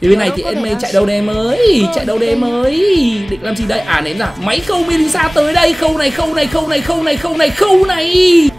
Thì bên này thì em chạy đâu đây em ơi Chạy đâu đây em ơi. Định làm gì đây? À ném ra. Máy khâu Melissa tới đây. Khâu này khâu này khâu này khâu này khâu này khâu này.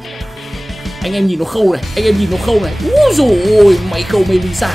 Anh em nhìn nó khâu này. Anh em nhìn nó khâu này. Úi dồi ôi Máy khâu Melissa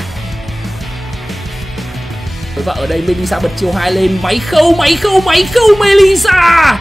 Và ở đây Melissa bật chiều hai lên. Máy khâu máy khâu máy khâu Melissa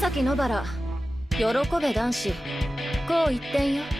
釘崎野原喜べ男子こう一点よ「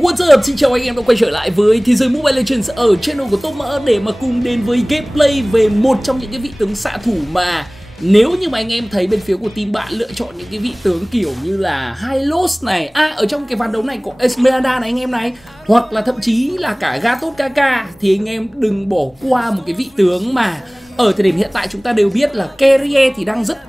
what's up? Xin chào anh em đã quay trở lại với Thế giới Mobile Legends ở channel của Top Mỡ để mà cùng đến với gameplay về một trong những cái vị tướng xạ thủ mà nếu như mà anh em thấy bên phía của team bạn lựa chọn những cái vị tướng kiểu như là Hylos này À ở trong cái ván đấu này có Esmeralda này anh em này, Hoặc là thậm chí là cả Gatot Kaka, Thì anh em đừng bỏ qua một cái vị tướng mà ở thời điểm hiện tại chúng ta đều biết là Carrier thì đang rất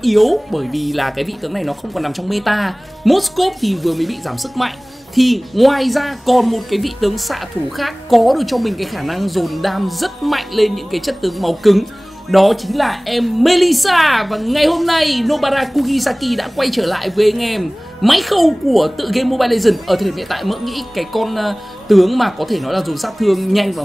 yếu Bởi vì là cái vị tướng này nó không còn nằm trong meta Moskov thì vừa mới bị giảm sức mạnh thì ngoài ra còn một cái vị tướng xạ thủ khác có được cho mình cái khả năng dồn đam rất mạnh lên những cái chất tướng máu cứng. Đó chính là em Melissa. Và ngày hôm nay Nobara Kugisaki đã quay trở lại với anh em máy khâu của tự game Mobile Legends ở thời điểm hiện tại. Mỡ nghĩ cái con uh, tướng mà có thể nói là dồn sát thương nhanh và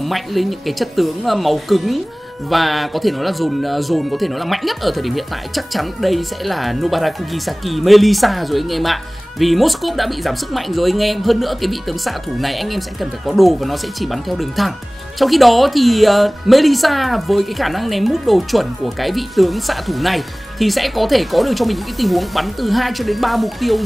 mạnh lên những cái chất tướng uh, máu cứng và có thể nói là dồn ờ, dồn có thể nói là mạnh nhất ở thời điểm hiện tại. Chắc chắn đây sẽ là Nobara Kugisaki Melissa rồi anh em ạ. Vì Moskov đã bị giảm sức mạnh rồi anh em. Hơn nữa cái vị tướng xạ thủ này anh em sẽ cần phải có đồ Và nó sẽ chỉ bắn theo đường thẳng. Trong khi đó thì uh, Melissa với cái khả năng ném mút đồ chuẩn của cái vị tướng xạ thủ này Thì sẽ có thể có được cho mình những cái tình huống bắn từ 2 cho đến 3 mục tiêu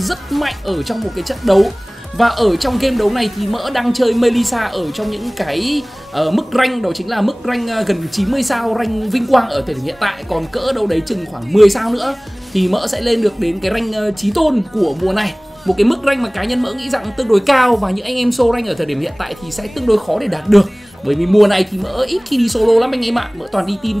rất mạnh ở trong một cái trận đấu và ở trong game đấu này thì mỡ đang chơi Melissa ở trong những cái uh, mức rank đó chính là mức rank uh, gần 90 sao rank vinh quang ở thời điểm hiện tại. Còn cỡ đâu đấy chừng khoảng 10 sao nữa thì mỡ sẽ lên được đến cái rank uh, trí tôn của mùa này. Một cái mức rank mà cá nhân mỡ nghĩ rằng tương đối cao và những anh em solo rank ở thời điểm hiện tại thì sẽ tương đối khó để đạt được. Bởi vì mùa này thì mỡ ít khi đi solo lắm anh em ạ mỡ toàn đi team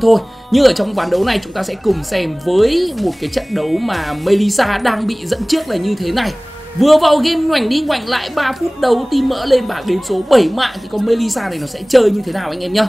thôi. Nhưng ở trong ván đấu này chúng ta sẽ cùng xem với một cái trận đấu mà Melissa đang bị dẫn trước là như thế này. Vừa vào game ngoảnh đi, ngoảnh lại 3 phút đầu team mỡ lên bảng đến số 7 mạng thì con Melisa này nó sẽ chơi như thế nào anh em nhá.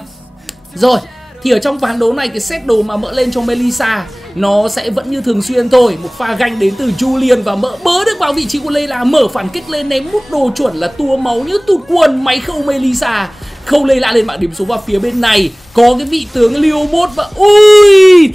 Rồi, thì ở trong ván đấu này, cái set đồ mà mỡ lên cho Melissa, nó sẽ vẫn như thường xuyên thôi. Một pha ganh đến từ Julian và mỡ bớ được vào vị trí của Layla mở phản kích lên, ném mút đồ chuẩn là tua máu như tụt quần, máy khâu Melissa. Khâu Layla lên bảng điểm số vào phía bên này. Có cái vị tướng Leo và ui!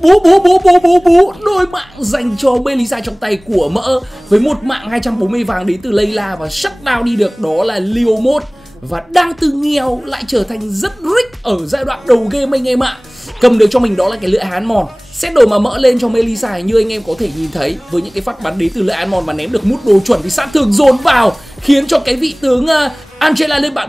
Bú bú bú bú bú bú. Đôi mạng dành cho Melisa trong tay của mỡ. Với một mạng 240 vàng đến từ Layla và shut down đi được đó là Leo Mode và đang từ nghèo lại trở thành rất rich ở giai đoạn đầu game anh em ạ. Cầm được cho mình đó là cái lưỡi hán mòn. Xét đồ mà mỡ lên cho Melisa như anh em có thể nhìn thấy với những cái phát bắn đến từ lưỡi hán mòn mà ném được mút đồ chuẩn thì sát thương dồn vào khiến cho cái vị tướng uh, Angela lên bảng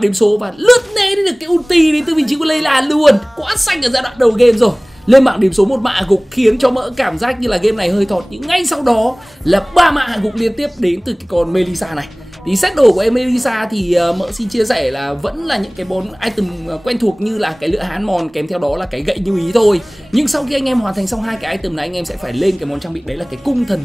điểm số và lướt né được cái ulti đến từ vị trí của Layla luôn. Quá xanh ở giai đoạn đầu game rồi lên bảng điểm số một mạ gục khiến cho mỡ cảm giác như là game này hơi thọt. Nhưng ngay sau đó là ba mạ gục liên tiếp đến từ cái con Melissa này thì set đồ của Emelisa thì uh, mợ xin chia sẻ là vẫn là những cái bốn item ờ, quen thuộc như là cái lửa hán mòn kèm theo đó là cái gậy như ý thôi. Nhưng sau khi anh em hoàn thành xong hai cái item này anh em sẽ phải lên cái món trang bị đấy là cái cung thần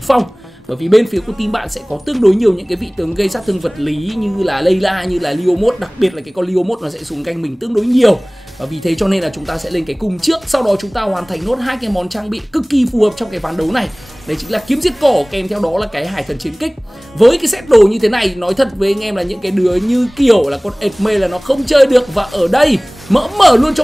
phong. Bởi vì bên phía của team bạn sẽ có tương đối nhiều những cái vị tướng gây sát thương vật lý như là Layla như là Leomot đặc biệt là cái con Leomot nó sẽ xuống canh mình tương đối nhiều. Và vì thế cho nên là chúng ta sẽ lên cái cung trước sau đó chúng ta hoàn thành nốt hai cái món trang bị cực kỳ phù hợp trong cái ván đấu này. Đấy chính là kiếm giết cỏ kèm theo đó là cái hải thần chiến kích với cái set đồ như thế này, nói thật với anh em là những cái đứa như kiểu là con Edme là nó không chơi được. Và ở đây, mỡ mở luôn cho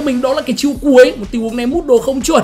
mình đó là cái chiêu cuối. Một tình huống này mút đồ không chuẩn.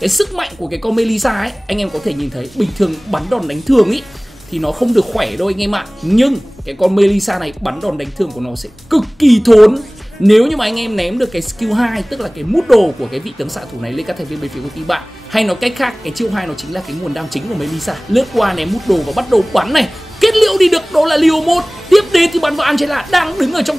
Cái sức mạnh của cái con Melissa ấy, anh em có thể nhìn thấy, bình thường bắn đòn đánh thường ý, thì nó không được khỏe đâu anh em ạ. Nhưng cái con Melissa này, bắn đòn đánh thường của nó sẽ cực kỳ thốn. Nếu như mà anh em ném được cái skill 2 tức là cái mút đồ của cái vị tướng xạ thủ này lên các thành viên bên phía của team bạn, hay nói cách khác, cái chiêu 2 nó chính là cái nguồn đam chính của Melissa. Lướt qua ném mút đồ và bắt đầu bắn này kết liễu đi được, đó là liều một tiếp đến thì bạn và Angela đang đứng ở trong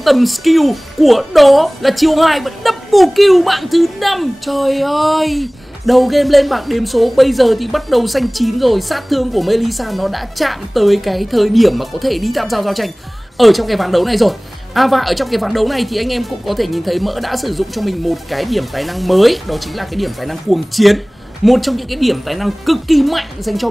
tầm skill của đó là chiêu 2 và double kill bạn thứ năm. Trời ơi! Đầu game lên bảng điểm số, bây giờ thì bắt đầu xanh chín rồi. Sát thương của Melissa nó đã chạm tới cái thời điểm mà có thể đi tham gia giao tranh Ở trong cái ván đấu này rồi. À và ở trong cái ván đấu này thì anh em cũng có thể nhìn thấy Mỡ đã sử dụng cho mình một cái điểm tài năng mới. Đó chính là cái điểm tài năng cuồng chiến. Một trong những cái điểm tài năng cực kỳ mạnh dành cho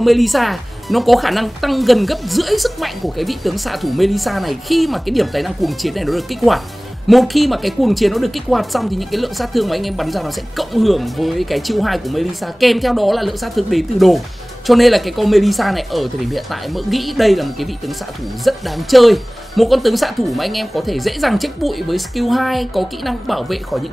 Melissa. Nó có khả năng tăng gần gấp rưỡi sức mạnh của cái vị tướng xạ thủ Melissa này Khi mà cái điểm tài năng cuồng chiến này nó được kích hoạt. Một khi mà cái cuồng chiến nó được kích hoạt xong thì những cái lượng sát thương mà anh em bắn ra nó sẽ cộng hưởng với cái chiêu hai của Melissa. Kèm theo đó là lượng sát thương đến từ đồ. Cho nên là cái con Melissa này ở thời điểm hiện tại mỡ nghĩ đây là một cái vị tướng xạ thủ rất đáng chơi. Một con tướng xạ thủ mà anh em có thể dễ dàng check bụi với skill 2 có kỹ năng bảo vệ khỏi những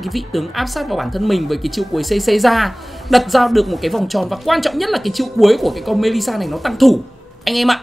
cái vị tướng áp sát vào bản thân mình với cái chiêu cuối CC ra đặt ra được một cái vòng tròn và quan trọng nhất là cái chiêu cuối của cái con Melissa này nó tăng thủ. Anh em ạ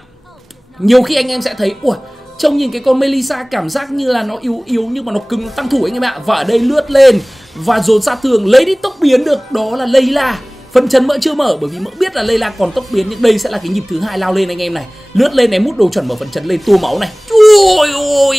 nhiều khi anh em sẽ thấy ui Trông nhìn cái con Melissa cảm giác như là nó yếu yếu nhưng mà nó cứng nó tăng thủ anh em ạ. Và ở đây lướt lên và dồn sát thường lấy đi tốc biến được đó là Layla. Phần chân mỡ chưa mở bởi vì mỡ biết là Layla còn tốc biến nhưng đây sẽ là cái nhịp thứ hai lao lên anh em này. Lướt lên này mút đồ chuẩn mở phần chân lên tua máu này. Ôi ôi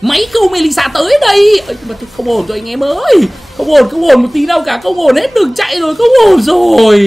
Máy câu Melissa tới đây. Ê, mà không ổn rồi anh em ơi. Không ổn không ổn một tí nào cả không ổn hết đường chạy rồi không ổn rồi.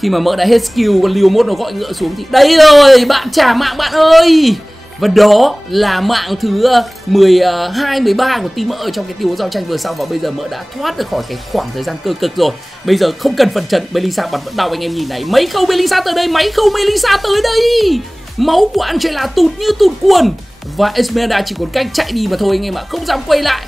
Khi mà mỡ đã hết skill còn liều mốt nó gọi ngựa xuống thì đây rồi bạn trả mạng bạn ơi. Và đó là mạng thứ ờ, 12, 13 ờ, của team mỡ ở trong cái tiêu giao tranh vừa xong Và bây giờ mỡ đã thoát được khỏi cái khoảng thời gian cơ cực rồi. Bây giờ không cần phần trận Belisa bắn vẫn đau anh em nhìn này. Mấy khâu Belisa tới đây, mấy khâu Belisa tới đây. Máu của Angela tụt như tụt cuồn. Và Esmeralda chỉ còn cách chạy đi mà thôi anh em ạ Không dám quay lại.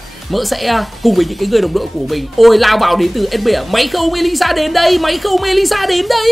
Mỡ sẽ à, cùng với những cái người đồng đội của mình. Ôi, lao vào đến từ SB à. Máy khâu Melissa đến đây, Máy khâu Melissa đến đây.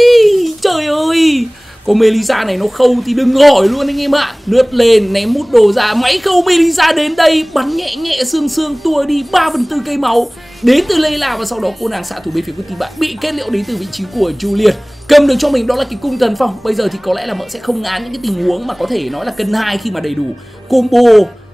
Trời ơi! Cô Melissa này nó khâu thì đừng hỏi luôn anh em ạ. Lướt lên, ném mút đồ ra. Máy khâu Melissa đến đây, Bắn nhẹ nhẹ, xương xương, tua đi 3 phần tư cây máu. Đến từ Layla và sau đó cô nàng xạ thủ bên phía của team bạn Bị kết liễu đến từ vị trí của Julian. Cầm được cho mình đó là cái cung thần phong. Bây giờ thì có lẽ là mợ sẽ không ngán những cái tình huống Mà có thể nói là cân hai khi mà đầy đủ combo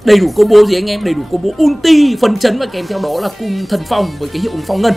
đầy đủ combo gì anh em? Đầy đủ combo ulti phần chấn và kèm theo đó là cung thần phong với cái hiệu ứng phong ngân.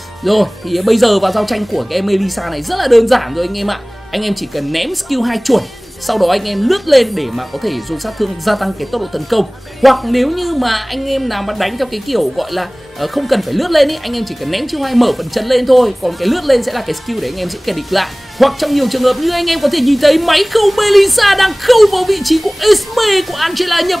Rồi thì bây giờ vào giao tranh của cái Melissa này rất là đơn giản rồi anh em ạ. Anh em chỉ cần ném skill hai chuẩn sau đó anh em lướt lên để mà có thể dùng sát thương gia tăng cái tốc độ tấn công. Hoặc nếu như mà anh em nào mà đánh theo cái kiểu gọi là uh, không cần phải lướt lên ý anh em chỉ cần ném chiêu hai mở phần chân lên thôi. Còn cái lướt lên sẽ là cái skill để anh em sẽ kẻ địch lại hoặc trong nhiều trường hợp như anh em có thể nhìn thấy, máy khâu Melissa đang khâu vào vị trí của Esme của Angela nhập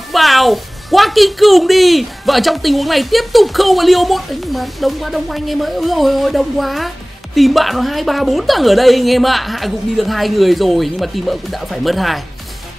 vào. Quá kinh cường đi. Và ở trong tình huống này tiếp tục khâu vào Leo một. Đấy nhưng mà, đông quá đông quá, anh em ơi. Ôi ôi đông quá. Tìm bạn nó hai, ba, bốn thằng ở đây, anh em ạ. Hạ cũng đi được hai người rồi, Nhưng mà tìm bạn cũng đã phải mất hai.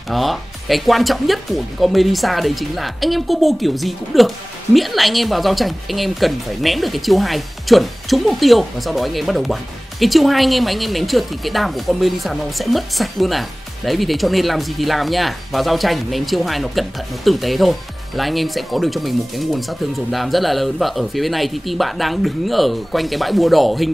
Đó, Cái quan trọng nhất của cái con Melissa đấy chính là Anh em combo kiểu gì cũng được. Miễn là anh em vào giao tranh, Anh em cần phải ném được cái chiêu hai, chuẩn, trúng mục tiêu, Và sau đó anh em bắt đầu bắn. Cái chiêu hai anh em mà anh em ném trượt Thì cái đam của con Melissa nó sẽ mất sạch luôn à. Đấy, vì thế cho nên làm gì thì làm nha. Vào giao tranh, ném chiêu hai nó cẩn thận, nó tử tế thôi. Là anh em sẽ có được cho mình một cái nguồn sát thương dồn đam rất là lớn. Và ở phía bên này thì team bạn đang đứng ở quanh cái bãi bùa đỏ. Hình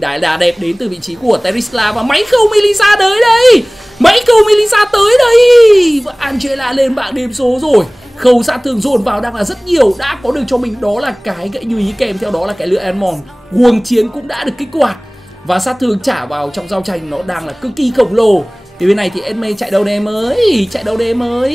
đá đá đẹp đến từ vị trí của Terisla và máy khâu Melissa tới đây. Máy khâu Melissa tới đây. Và Angela lên bảng điểm số rồi. Khâu sát thương dồn vào đang là rất nhiều. Đã có được cho mình đó là cái gậy như ý kèm theo đó là cái lửa Enmon guồng chiến cũng đã được kích hoạt và sát thương trả vào trong giao tranh, nó đang là cực kỳ khổng lồ. Thì bên này thì Esme chạy đâu đây em ơi? Chạy đâu đây em ơi?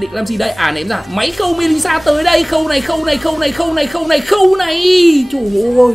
Định làm gì đây? À ném ra. Máy khâu Melissa tới đây. Khâu này khâu này khâu này khâu này khâu này khâu này. Trời ơi.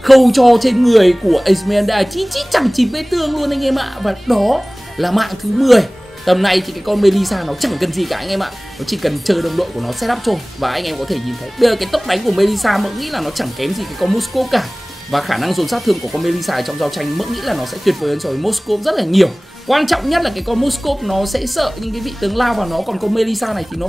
Khâu cho trên người của Esmeralda Chí chí chẳng chìm vết thương luôn anh em ạ. Và đó là mạng thứ 10 Tầm này thì cái con Melissa nó chẳng cần gì cả anh em ạ. Nó chỉ cần chờ đồng đội của nó setup thôi. Và anh em có thể nhìn thấy. Bây giờ cái tốc đánh của Melissa Mỡ nghĩ là nó chẳng kém gì cái con Musco cả. Và khả năng dồn sát thương của con Melissa trong giao tranh, Mỡ nghĩ là nó sẽ tuyệt vời hơn so với Moscow rất là nhiều. Quan trọng nhất là cái con Moscow nó sẽ sợ những cái vị tướng lao vào nó, Còn con Melissa này thì nó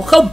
không.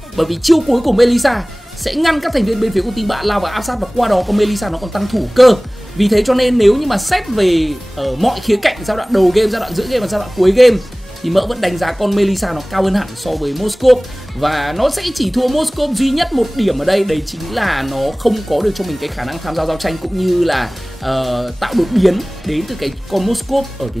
Bởi vì chiêu cuối của Melissa sẽ ngăn các thành viên bên phía của team bạn lao vào áp sát và qua đó con Melissa nó còn tăng thủ cơ. Vì thế cho nên nếu như mà xét về ở mọi khía cạnh giai đoạn đầu game, giai đoạn giữa game và giai đoạn cuối game thì mỡ vẫn đánh giá con Melissa nó cao hơn hẳn so với Moscow. Và nó sẽ chỉ thua Moscow duy nhất một điểm ở đây. Đấy chính là nó không có được cho mình cái khả năng tham gia giao tranh cũng như là uh, tạo đột biến đến từ cái con Moscow ở cái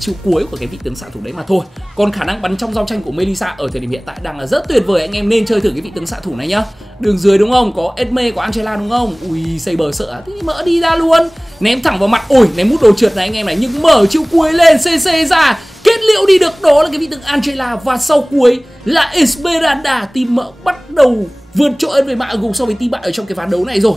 chiêu cuối của cái vị tướng xạ thủ đấy mà thôi. Còn khả năng bắn trong giao tranh của Melissa ở thời điểm hiện tại đang là rất tuyệt vời. Anh em nên chơi thử cái vị tướng xạ thủ này nhá. Đường dưới đúng không? Có Edme có Angela đúng không? Ui Saber sợ à? thế thì mỡ đi ra luôn. Ném thẳng vào mặt. Ôi ném mút đồ trượt này anh em này. Nhưng mở chiêu cuối lên CC ra kết liễu đi được đó là cái vị tướng Angela và sau cuối là Esmeralda team mỡ bắt đầu vượt trội về mạng gục so với team bạn ở trong cái ván đấu này rồi.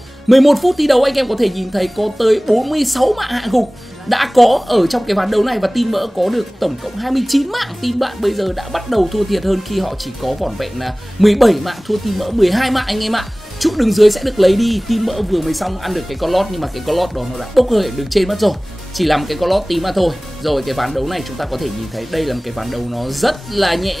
11 phút thi đấu anh em có thể nhìn thấy có tới 46 mạng hạ gục đã có ở trong cái ván đấu này và team mỡ có được tổng cộng 29 mạng team bạn bây giờ đã bắt đầu thua thiệt hơn khi họ chỉ có vỏn vẹn là 17 mạng thua team mỡ 12 mạng anh em ạ. Trụ đường dưới sẽ được lấy đi. Team mỡ vừa mới xong ăn được cái con lót nhưng mà cái con lót đó nó đã bốc hơi ở đường trên mất rồi chỉ làm cái con lót tí mà thôi. Rồi cái ván đấu này chúng ta có thể nhìn thấy đây là một cái ván đấu nó rất là nhẹ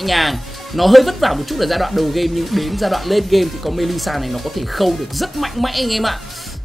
nhàng. Nó hơi vất vả một chút ở giai đoạn đầu game nhưng đến giai đoạn late game thì có Melissa này nó có thể khâu được rất mạnh mẽ anh em ạ.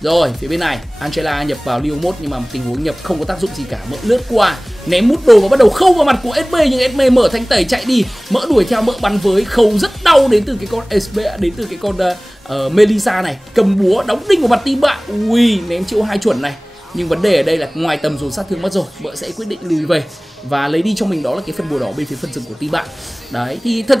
Rồi phía bên này Angela nhập vào Leo mốt nhưng mà tình huống nhập không có tác dụng gì cả mỡ lướt qua ném mút đồ và bắt đầu khâu vào mặt của SB nhưng SB mở thanh tẩy chạy đi. Mỡ đuổi theo mỡ bắn với khâu rất đau đến từ cái con SB đến từ cái con uh, uh, Melissa này. Cầm búa đóng đinh vào mặt team bạn. Ui ném chiêu hai chuẩn này nhưng vấn đề ở đây là ngoài tầm dồn sát thương mất rồi vợ sẽ quyết định lùi về và lấy đi cho mình đó là cái phần bùa đỏ bên phía phần rừng của team bạn. Đấy thì thật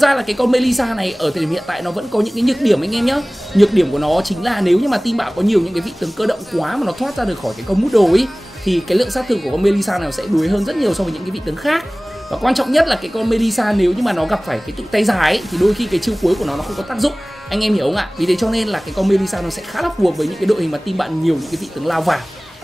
ra là cái con Melissa này ở thời điểm hiện tại nó vẫn có những cái nhược điểm anh em nhá. Nhược điểm của nó chính là nếu như mà team bạn có nhiều những cái vị tướng cơ động quá mà nó thoát ra được khỏi cái con mút đồ ấy thì cái lượng sát thương của con Melissa này sẽ đuối hơn rất nhiều so với những cái vị tướng khác. Và quan trọng nhất là cái con Melissa nếu như mà nó gặp phải cái tụi tay dài ấy, thì đôi khi cái chiêu cuối của nó nó không có tác dụng. Anh em hiểu không ạ? Vì thế cho nên là cái con Melissa nó sẽ khá là phù hợp với những cái đội hình mà team bạn nhiều những cái vị tướng lao vào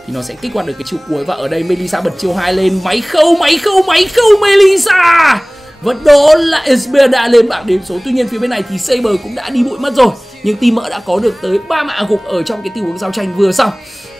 thì nó sẽ kích hoạt được cái trụ cuối. Và ở đây Melissa bật chiêu hai lên. Máy khâu máy khâu máy khâu, Melissa! Và đó là Esmeralda lên bảng điểm số. Tuy nhiên phía bên này thì Saber cũng đã đi bụi mất rồi. Nhưng team mỡ đã có được tới ba mạ gục ở trong cái tình huống giao tranh vừa xong.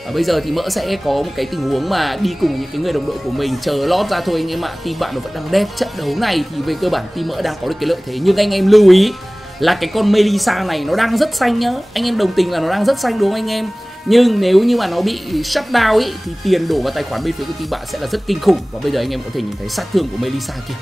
Và bây giờ thì mỡ sẽ có một cái tình huống mà đi cùng những cái người đồng đội của mình. Chờ lót ra thôi anh em ạ team bạn nó vẫn đang đẹp trận đấu này thì về cơ bản team mỡ đang có được cái lợi thế. Nhưng anh em lưu ý là cái con Melissa này nó đang rất xanh nhá. Anh em đồng tình là nó đang rất xanh đúng không anh em? Nhưng nếu như mà nó bị shut down ấy thì tiền đổ vào tài khoản bên phía của team bạn sẽ là rất kinh khủng. Và bây giờ anh em có thể nhìn thấy sát thương của Melissa kìa.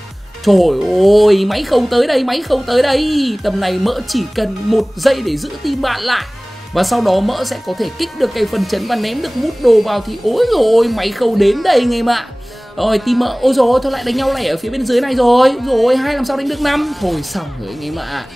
Trời ơi, máy khâu tới đây, máy khâu tới đây. Tầm này mỡ chỉ cần một giây để giữ team bạn lại. Và sau đó mỡ sẽ có thể kích được cây phần chấn và ném được mút đồ vào Thì ôi rồi máy khâu đến đây anh em ạ. Rồi team mỡ, ôi rồi thôi lại đánh nhau lẻ ở phía bên dưới này rồi. Rồi, hai làm sao đánh được năm? Thôi xong rồi anh em ạ.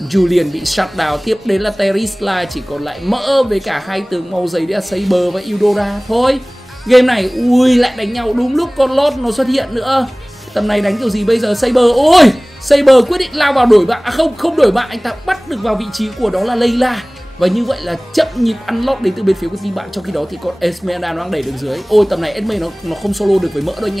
Julian bị shut down. Tiếp đến là Terisla chỉ còn lại mỡ với cả hai tướng màu giấy là Saber và Eudora thôi. Game này, ui, lại đánh nhau đúng lúc con lót nó xuất hiện nữa. Tầm này đánh kiểu gì bây giờ? Saber, ôi, Saber quyết định lao vào đổi bạn. À không không đổi bạn, anh ta bắt được vào vị trí của đó là Layla. Và như vậy là chậm nhịp ăn lót đến từ bên phía của team bạn. Trong khi đó thì con Esmeralda nó đang đẩy đường dưới. Ôi, tầm này Esme nó nó không solo được với mỡ đâu anh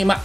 em ạ.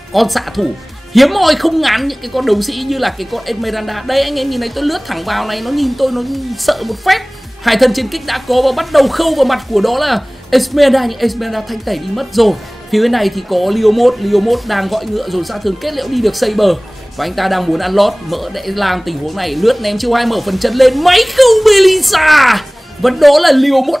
Con xạ thủ hiếm hoi không ngán những cái con đấu sĩ như là cái con Esmeralda. Đây, anh em nhìn thấy tôi lướt thẳng vào này, nó nhìn tôi, nó sợ một phép. Hai thân chiến kích đã có và bắt đầu khâu vào mặt của đó là Esmeralda, nhưng Esmeralda thanh tẩy đi mất rồi. Phía bên này thì có Leomot. Leomot đang gọi ngựa rồi sát thương kết liễu đi được Saber. Và anh ta đang muốn ăn lót, mỡ để làm tình huống này. Lướt ném chiêu hai mở phần chân lên. Máy khâu Melissa và đó là Leomot,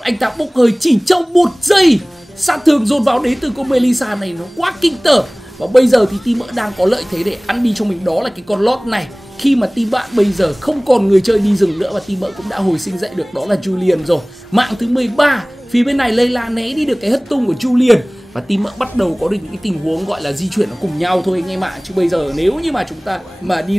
anh ta bốc hơi chỉ trong một giây. Sát thương dồn vào đến từ con Melissa này, nó quá kinh tởm và bây giờ thì team mỡ đang có lợi thế để ăn đi cho mình. Đó là cái con lót này. Khi mà team bạn bây giờ không còn người chơi đi rừng nữa và team mỡ cũng đã hồi sinh dậy được, đó là Julian rồi. Mạng thứ 13 phía bên này Layla né đi được cái hất tung của Julian. Và team mỡ bắt đầu có được những cái tình huống gọi là di chuyển nó cùng nhau thôi anh em ạ. Chứ bây giờ nếu như mà chúng ta mà đi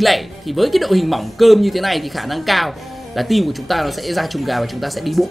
lẻ thì với cái đội hình mỏng cơm như thế này thì khả năng cao là team của chúng ta nó sẽ ra trùng gà và chúng ta sẽ đi bộ.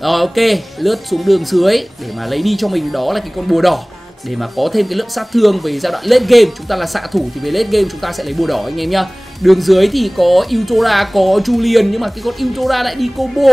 Rồi, ok, lướt xuống đường dưới để mà lấy đi cho mình. Đó là cái con bùa đỏ để mà có thêm cái lượng sát thương về giai đoạn late game, chúng ta là xạ thủ thì về late game chúng ta sẽ lấy bùa đỏ anh em nhá. Đường dưới thì có Utora có Julian, nhưng mà cái con Utora lại đi combo.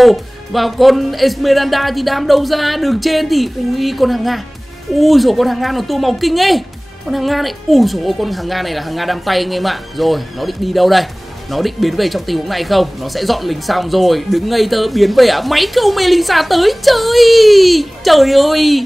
Vào con Esmeralda thì đám đâu ra, đường trên thì, ui, con hàng nga. Ui rồi con hàng nga nó tua màu kinh ấy. Con hàng nga này, ui rồi con hàng nga này là hàng nga đam tay anh em ạ. Rồi, nó định đi đâu đây? Nó định biến về trong tình huống này không? Nó sẽ dọn lính xong rồi, đứng ngây thơ biến về à máy câu Melissa tới, trời! Trời ơi!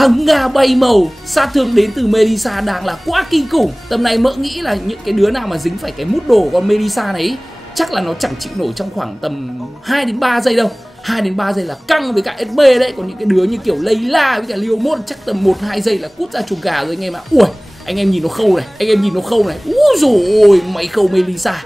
Hằng nga bay màu, sát thương đến từ Melissa đang là quá kinh khủng. Tầm này mỡ nghĩ là những cái đứa nào mà dính phải cái mút đồ con Melissa này chắc là nó chẳng chịu nổi trong khoảng tầm 2 đến 3 giây đâu. 2 đến 3 giây là căng với cả SB đấy. Còn những cái đứa như kiểu Layla với cả Leo chắc tầm 1 2 giây là cút ra chuồng gà rồi anh em ạ. Ui, anh em nhìn nó khâu này, anh em nhìn nó khâu này. Úi dồi ôi máy khâu Melisa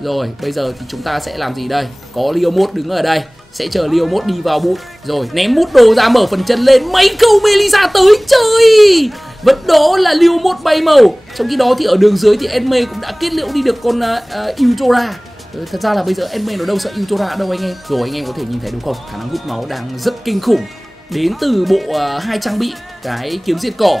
rồi, bây giờ thì chúng ta sẽ làm gì đây? Có Leo đứng ở đây sẽ chờ Leo Mốt đi vào bụi. Rồi ném mút đồ ra mở phần chân lên. Mấy câu Melisa tới chơi! Vẫn đó là Leo Mốt bay màu. Trong khi đó thì ở đường dưới thì Enme cũng đã kết liễu đi được con uh, Eudora. Ừ, thật ra là bây giờ Enme nó đâu sợ Eudora đâu anh em? Rồi anh em có thể nhìn thấy đúng không? Khả năng hút máu đang rất kinh khủng. Đến từ bộ uh, hai trang bị cái kiếm diệt cỏ.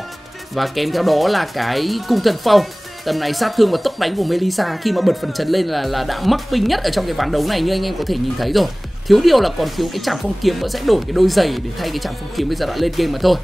Và kèm theo đó là cái cung thần phong. Tầm này sát thương và tốc đánh của Melisa khi mà bật phần chân lên là là đã mắc pin nhất ở trong cái ván đấu này như anh em có thể nhìn thấy rồi thiếu điều là còn thiếu cái chạm phong kiếm vẫn sẽ đổi cái đôi giày để thay cái chạm phong kiếm bây giờ đã lên game mà thôi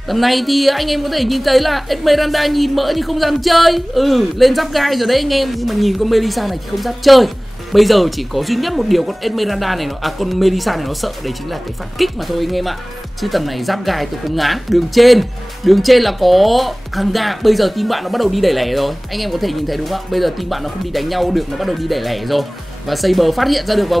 tầm này thì anh em có thể nhìn thấy là Esmeralda nhìn mỡ nhưng không dám chơi ừ lên giáp gai rồi đấy anh em nhưng mà nhìn con Melisa này thì không dám chơi Bây giờ chỉ có duy nhất một điều con Esmeralda này nó à con Melisa này nó sợ đấy chính là cái phản kích mà thôi anh em ạ. Chứ tầm này giáp gai tôi không ngán. Đường trên, đường trên là có hàng gà. Bây giờ team bạn nó bắt đầu đi đẩy lẻ rồi. Anh em có thể nhìn thấy đúng không? Bây giờ team bạn nó không đi đánh nhau được, nó bắt đầu đi đẩy lẻ rồi. Và Saber phát hiện ra được vào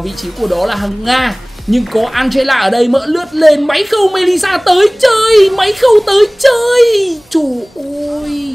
vị trí của đó là hàng Nga. Nhưng có Angela ở đây mỡ lướt lên, máy khâu Melisa tới chơi, máy khâu tới chơi. Trời ơi.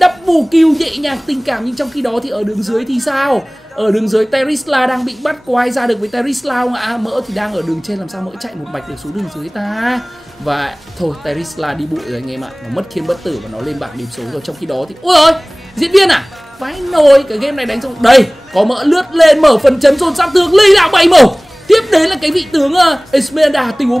Double kill nhẹ nhàng tình cảm, nhưng trong khi đó thì ở đường dưới thì sao? Ở đường dưới Terisla đang bị bắt. Có ai ra được với Terisla không ạ? À, mỡ thì đang ở đường trên, làm sao mỡ chạy một mạch được xuống đường dưới ta? Và thôi, Terisla đi bụi rồi anh em ạ. Nó mất khiên bất tử và nó lên bảng điểm số rồi. Trong khi đó thì ôi ơi, diễn viên à? Vãi nồi cái game này đánh xong. Đây có mỡ lướt lên mở phần chấn dồn sát thương lây đạo bay màu tiếp đến là cái vị tướng uh, Esmeralda. Tình huống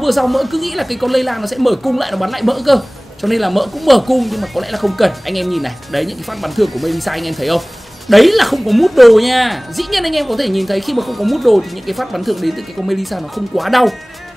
vừa sau mỡ cứ nghĩ là cái con lây lan nó sẽ mở cung lại nó bắn lại mỡ cơ. Cho nên là mỡ cũng mở cung nhưng mà có lẽ là không cần. Anh em nhìn này đấy những cái phát bắn thương của Melisa anh em thấy không? Đấy là không có mút đồ nha. Dĩ nhiên anh em có thể nhìn thấy khi mà không có mút đồ thì những cái phát bắn thương đến từ cái con Melisa nó không quá đau.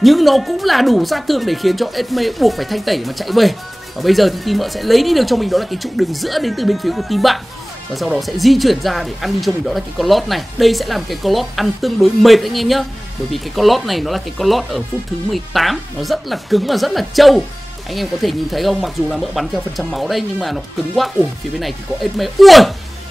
Nhưng nó cũng là đủ sát thương để khiến cho Esme buộc phải thanh tẩy mà chạy về. Và bây giờ thì team mỡ sẽ lấy đi được cho mình đó là cái trụ đường giữa đến từ bên phía của team bạn và sau đó sẽ di chuyển ra để ăn đi cho mình. Đó là cái con lót này. Đây sẽ làm cái con lót ăn tương đối mệt anh em nhá. Bởi vì cái con lót này nó là cái con lót ở phút thứ 18 nó rất là cứng và rất là trâu. Anh em có thể nhìn thấy không? Mặc dù là mỡ bắn theo phần trăm máu đây nhưng mà nó cứng quá. Ủa, phía bên này thì có Edme. Ui!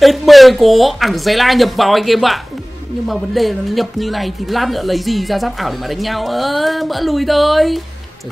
Edme có ảng giấy la nhập vào anh em ạ. Nhưng mà vấn đề là nhập như này thì lát nữa lấy gì ra giáp ảo để mà đánh nhau? Ơ, mỡ lùi thôi.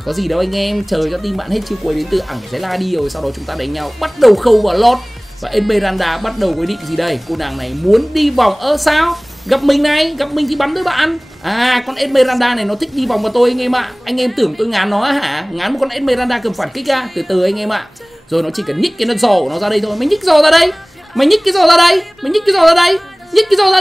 Có gì đâu anh em. Chờ cho team bạn hết chiêu cuối đến từ ảng giấy la đi rồi, sau đó chúng ta đánh nhau. Bắt đầu khâu vào lót và Esmeralda bắt đầu quyết định gì đây? Cô nàng này muốn đi vòng ơ sao? Gặp mình này, gặp mình thì bắn với bạn. À con Esmeralda này nó thích đi vòng vào tôi anh em ạ. Anh em tưởng tôi ngán nó hả? Ngán một con Esmeralda cầm phản kích ra từ từ anh em ạ. Rồi nó chỉ cần nhích cái nó giò của nó ra đây thôi. Mày nhích giò ra đây. Mày nhích cái giò ra đây. Mày nhích cái giò ra đây nhích cái giò ra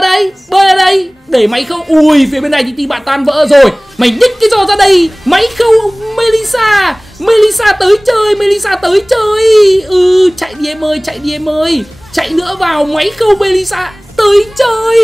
đây, bơi ra đây. Để máy khâu, ui, phía bên này thì team bạn tan vỡ rồi. Mày nhích cái giò ra đây. Máy khâu, Melissa. Melissa tới chơi, Melissa tới chơi. Ừ chạy đi em ơi, chạy đi em ơi. Chạy nữa vào, máy khâu Melissa tới chơi.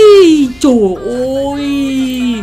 Trời ơi.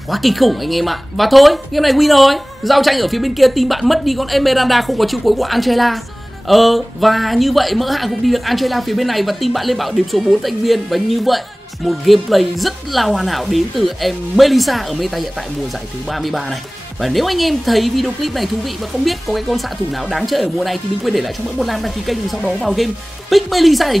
Quá kinh khủng anh em ạ. Và thôi, game này win rồi. Giao tranh ở phía bên kia, team bạn mất đi con Emeranda không có chiêu cuối của Angela. Ờ và như vậy mỡ hạng cũng đi được Angela phía bên này và team bạn lên bảo điểm số 4 thành viên và như vậy, một gameplay rất là hoàn hảo đến từ em Melissa ở meta hiện tại mùa giải thứ 33 này. Và nếu anh em thấy video clip này thú vị và không biết có cái con xạ thủ nào đáng chơi ở mùa này thì đừng quên để lại cho mỗi một like đăng ký kênh và sau đó vào game pick Melissa để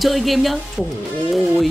chơi game nhá. Trời ơi.